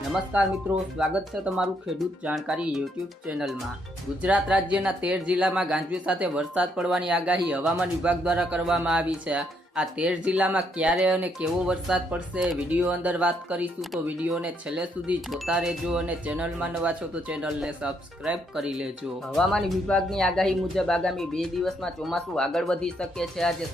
નમસ્કાર મિત્રો, સ્વાગત છે તમારું ખેડૂત જાણકારી યુટ્યુબ ચેનલમાં. ગુજરાત રાજ્યના તેર જિલ્લામાં ગાંજવી સાથે વરસાદ પડવાની આગાહી હવામાન વિભાગ દ્વારા કરવામાં આવી છે. આ તેર જિલ્લામાં ક્યારે અને કેવો વરસાદ પડશે, વીડિયો અંદર વાત કરીશું. તો વિડીયોને છેલ્લે સુધી જોતા રહેજો અને ચેનલમાં નવા છો તો ચેનલને સબસ્ક્રાઇબ કરી લેજો. હવામાન વિભાગની આગાહી મુજબ આગામી બે દિવસમાં ચોમાસું આગળ વધી શકે છે. આજે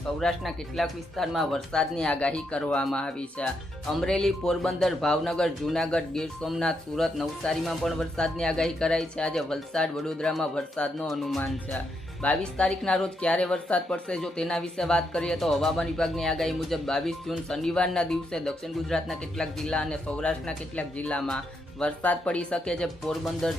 સૌરાષ્ટ્રના કેટલાક વિસ્તારમાં વરસાદની આગાહી કરવામાં આવી છે. અમરેલી, પોરબંદર, ભાવનગર, જૂનાગઢ, ગીર સોમનાથ, સુરત, નવસારીમાં પણ વરસાદની આગાહી કરાઈ છે. આજે વલસાડ, વડોદરામાં વરસાદનું અનુમાન છે. બાવીસ તારીખના રોજ ક્યારે વરસાદ પડશે? જો તેના વિશે વાત કરીએ તો હવામાન વિભાગની આગાહી મુજબ બાવીસ જૂન શનિવારના દિવસે દક્ષિણ ગુજરાતના કેટલાક જિલ્લા અને સૌરાષ્ટ્રના કેટલાક જિલ્લામાં વરસાદ પડી શકે છે. પોરબંદર,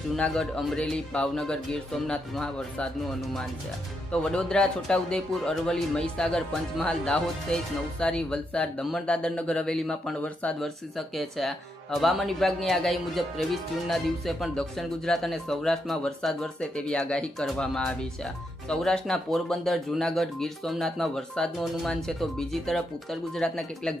જૂનાગઢ, અમરેલી, ભાવનગર, ગીર સોમનાથમાં વરસાદનું અનુમાન છે. તો વડોદરા, છોટાઉદેપુર, અરવલ્લી, મહીસાગર, પંચમહાલ, દાહોદ સહિત નવસારી, વલસાડ દમણ દાદરનગર હવેલીમાં પણ વરસાદ વરસી શકે છે. હવામાન વિભાગની આગાહી મુજબ ત્રેવીસ જૂનના દિવસે પણ દક્ષિણ ગુજરાત અને સૌરાષ્ટ્રમાં વરસાદ વરસે તેવી આગાહી કરવામાં આવી છે. સૌરાષ્ટ્રના પોરબંદર, જૂનાગઢ, ગીર સોમનાથમાં વરસાદનું અનુમાન છે. તો બીજી તરફ ઉત્તર ગુજરાતના કેટલાક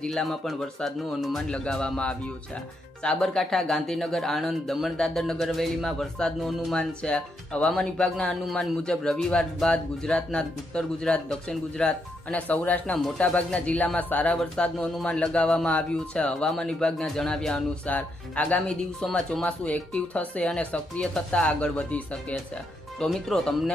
જિલ્લામાં પણ વરસાદનું અનુમાન લગાવવામાં આવ્યું છે. સાબરકાંઠા, ગાંધીનગર, આણંદ દમણ દાદર નગર હવેલીમાં વરસાદનું અનુમાન છે. હવામાન વિભાગના અનુમાન મુજબ રવિવાર બાદ ગુજરાતના ઉત્તર ગુજરાત, દક્ષિણ ગુજરાત અને સૌરાષ્ટ્રના મોટાભાગના જિલ્લામાં સારા વરસાદનું અનુમાન લગાવવામાં આવ્યું છે. હવામાન વિભાગના જણાવ્યા અનુસાર, આગામી દિવસોમાં ચોમાસું એક્ટિવ થશે અને સક્રિય થતાં આગળ વધી શકે છે. તો મિત્રો, તમને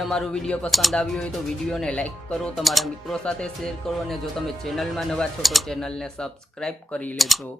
અમારો વીડિયો પસંદ આવ્યો હોય તો વિડીયોને લાઇક કરો, તમારા મિત્રો સાથે શેર કરો અને જો તમે ચેનલમાં નવા છો તો ચેનલને સબસ્ક્રાઈબ કરી લેજો.